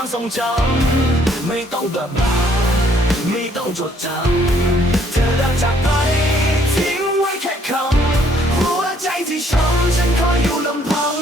ความทรงจำไม่ต้องกลับมาไม่ต้องจดจำเธอเดินจากไปทิ้งไว้แค่คำหัวใจที่ช้ำฉันคอยอยู่ลำพัง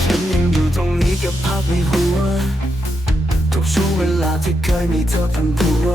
ฉันยังอยู่ตรงนี้กับภาพในหัว ทุกช่วงเวลาที่เคยมีเธอพันผัว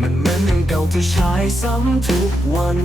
มันเหมือนเรื่องเก่าที่ใช้ซ้ำทุกวัน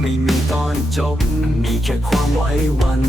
ไม่มีตอนจบมีแค่ความไว้วัน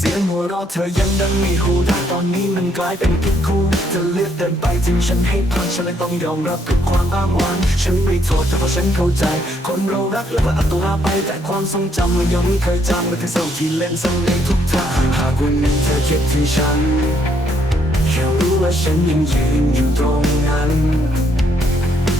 เสียงหัวเราะเธอยังดังมีหูแต่ตอนนี้มันกลายเป็นพิษคู่เธอเลือกเดินไปทิ้งฉันให้พังฉันเลยต้องยอมรับกับความอ้างว้างฉันไม่โทษแต่เพราะฉันเข้าใจ คนเรารักแล้วก็อาตัวไป แต่ความทรงจำมันยังไม่เคยจำมันคือเศร้าที่เล่นซ้ำในทุกทางหากวันหนึ่งเธอคิดถึงฉันแค่รู้ว่าฉันยังยืนอยู่ตรงนั้น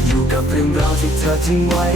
อยู่กับเรื่องราวที่เธอทิ้งไว้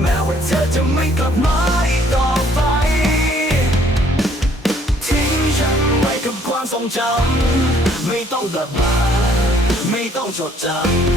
แม้ว่าเธอจะไม่กลับมาอีกต่อไป จำไม่ต้องกลับมา ไม่ต้องจดจ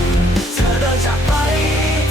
ำเธอเดินจากไป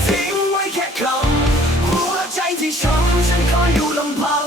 ทิ้งไว้แค่คำหัวใจที่ช้ำฉันคอยอยู่ลำพัง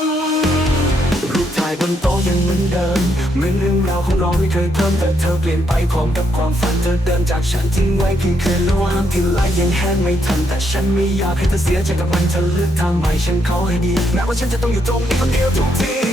รูปถ่ายบนโต๊ะยังเหมือนเดิมเหมือนเรื่องราวของเราไม่เคยเพิ่มแต่เธอเปลี่ยนไปพร้อมกับความฝันเธอเดินจากฉันทิ้งไว้เพียงแค่โลห้ามที่ไหลยังแห้งไม่ทันแต่ฉันไม่อยากให้เธอเสียใจกับมันเธอเลือกทางใหม่ฉันขอให้ดีแม้ว่าฉันจะต้องอยู่ตรงนี้คนเดียวทุกที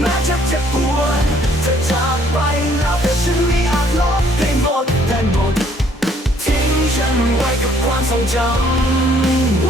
แม้จะเจ็บปวดเธอจากไปแล้วแต่ฉันไม่อาจลบได้หมดได้หมด ทิ้งฉันไว้กับความทรงจำ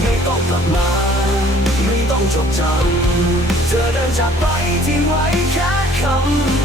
ไม่ต้องกลับมาไม่ต้องจดจำเธอเดินจากไปทิ้งไว้แค่คำ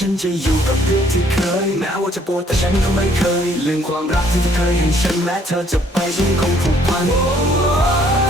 ฉันจะอยู่กับเรื่องที่เคย แม้ว่าจะปวดแต่ฉันก็ไม่เคยลืมความรักที่เธอเคยให้ฉันแม้เธอจะไปฉันคงผูกพัน